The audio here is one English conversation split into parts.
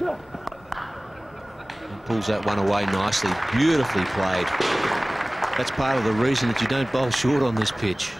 And pulls that one away nicely. Beautifully played. That's part of the reason that you don't bowl short on this pitch.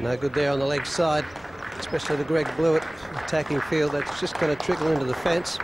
No good there on the leg side, especially the Greg Blewett attacking field. That's just going to trickle into the fence.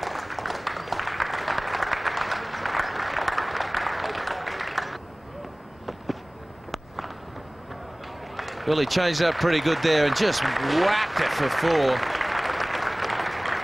Well, he changed up pretty good there and just whacked it for four.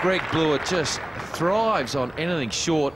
Greg Blewett just thrives on anything short.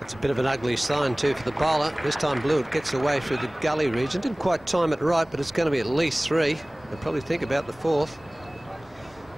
It's a bit of an ugly sign too for the bowler. This time Blewett gets away through the gully region. Didn't quite time it right, but it's going to be at least three. They'll probably think about the fourth.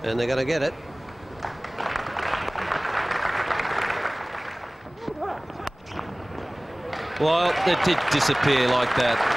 And they're going to get it. Well, it did disappear like that.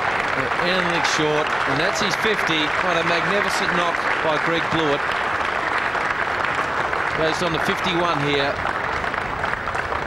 Anything short, and that's his 50. What a magnificent knock by Greg Blewett. Goes on to 51 here.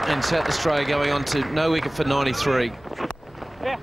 And South Australia going on to no wicket for 93. Yeah.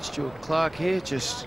Stuart Clark here just...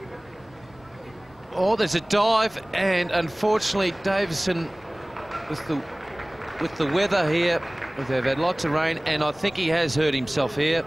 Oh, there's a dive, and unfortunately Davison with the with the weather here They've had lots of rain, and I think he has hurt himself here.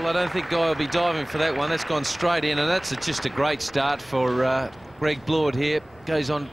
Well, I don't think Guy will be diving for that one. That's gone straight in, and that's just a great start for uh, Greg Blewett here. Goes on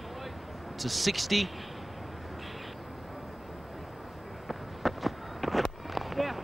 to 60.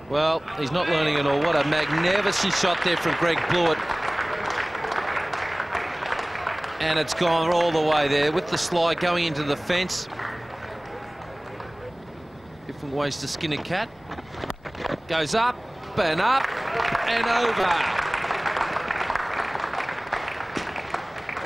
Well, he's not learning at all. What a magnificent shot there from Greg Blewett and it's gone all the way there with the slide going into the fence. Different ways to skin a cat. Goes up and up and over.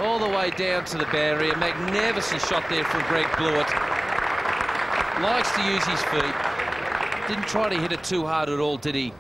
All the way down to the barrier. Magnificent shot there from Greg Blewett. Likes to use his feet. Didn't try to hit it too hard at all, did he?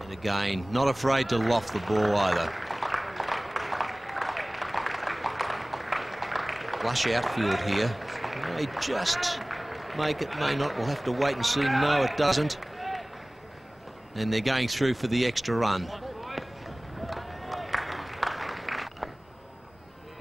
And again. Not afraid to loft the ball either. Flush outfield here. May just make it, may not. We'll have to wait and see. No, it doesn't. And they're going through for the extra run.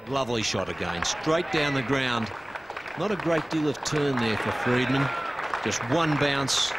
Lovely shot again. Straight down the ground. Not a great deal of turn there for Freedman. Just one bounce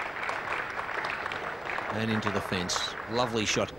and into the fence. Lovely shot.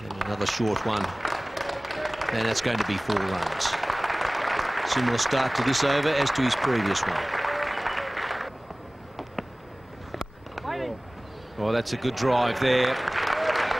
And another short one. And that's going to be four runs. Similar start to this over as to his previous one. Oh, that's a good drive there.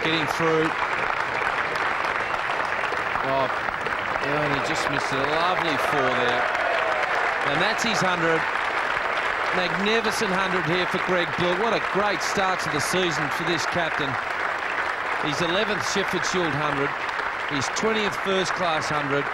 Getting through. Oh, and he just missed a lovely four there. And that's his 100. Magnificent 100 here for Greg Blewett. What a great start to the season for this captain. His 11th Sheffield Shield 100. His 20th first-class 100.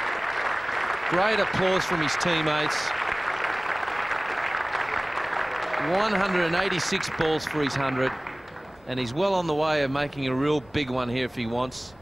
Great applause from his teammates. 186 balls for his 100. And he's well on the way of making a real big one here if he wants.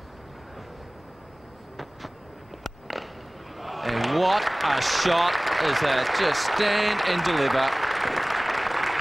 And what a shot is that. Just stand and deliver.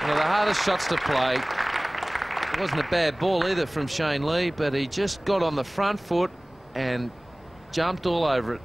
One of the hardest shots to play. It wasn't a bad ball either from Shane Lee, but he just got on the front foot and jumped all over it.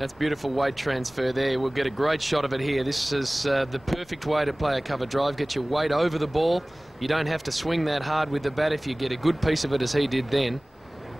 That's beautiful weight transfer there. We'll get a great shot of it here. This is uh, the perfect way to play a cover drive. Get your weight over the ball. You don't have to swing that hard with the bat if you get a good piece of it as he did then.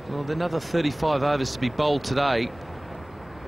Well, another 35 overs to be bowled today.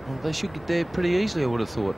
Well, they should get there pretty easily, I would have thought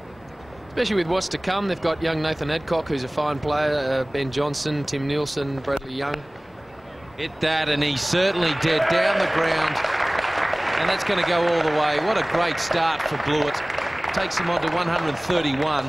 especially with what's to come. They've got young Nathan Adcock, who's a fine player, uh, Ben Johnson, Tim Nielsen, Bradley Young. Hit that, and he certainly did, down the ground. And that's going to go all the way. What a great start for Blewett. Takes him on to 131.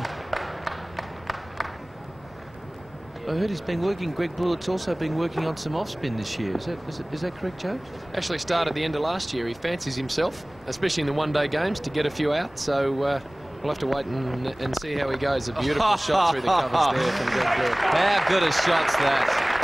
I heard he's been working, Greg Blewett's also been working on some off-spin this year. Is that, is, it, is that correct, Joe? Actually started at the end of last year. He fancies himself, especially in the one-day games, to get a few out. So uh, We'll have to wait and, and see how he goes. A beautiful shot through the covers there from Greg Blewett. How good a shot's that?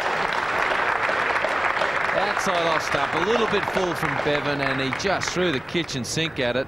Outside off stump, a little bit full from Bevan, and he just threw the kitchen sink at it.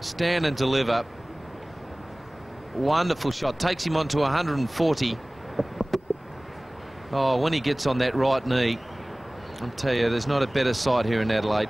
Stand and deliver. Wonderful shot. Takes him on to 140. Oh, when he gets on that right knee, I'll tell you, there's not a better sight here in Adelaide.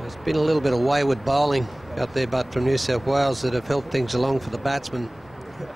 There's been a little bit of wayward bowling out there, but from New South Wales that have helped things along for the batsmen.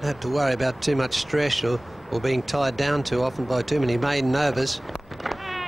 Don't have to worry about too much stress or, or being tied down too often by too many maiden overs.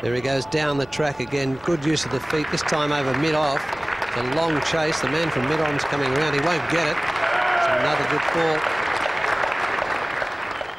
There he goes down the track again. Good use of the feet, this time over mid-off. It's a long chase. The man from mid-on's coming around. He won't get it. It's another good ball.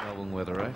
Melbourne weather, eh?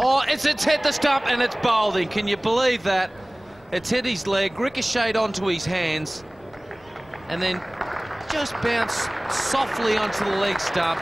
Oh, it's, it's hit the stump and it's bowled. Can you believe that? It's hit his leg, ricocheted onto his hands, and then just bounced softly onto the leg stump,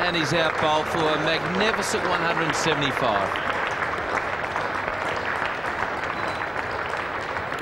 and he's out bowled for a magnificent 175.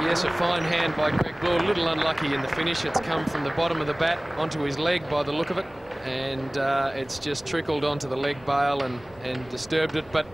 Yes, a fine hand by Greg Blue. A little unlucky in the finish. It's come from the bottom of the bat onto his leg by the look of it. And uh, it's just trickled onto the leg bail and, and disturbed it. But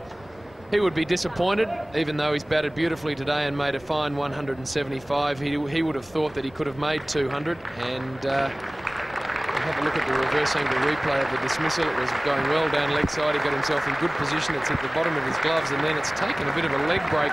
he would be disappointed, even though he's batted beautifully today and made a fine 175. He, he would have thought that he could have made 200. And uh, have a look at the reverse angle replay of the dismissal. It was going well down leg side. He got himself in good position. It's at the bottom of his gloves, and then it's taken a bit of a leg break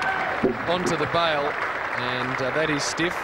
onto the bail and uh, that is stiff.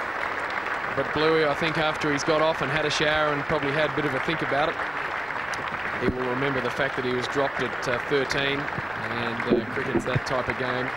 But Bluey, I think after he's got off and had a shower and probably had a bit of a think about it, he will remember the fact that he was dropped at uh, 13 and uh, cricket's that type of game.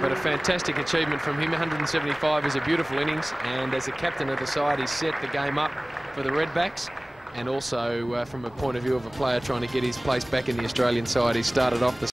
But a fantastic achievement from him. 175 is a beautiful innings and as a captain of the side, he set the game up for the Redbacks and also uh, from a point of view of a player trying to get his place back in the Australian side, he started off the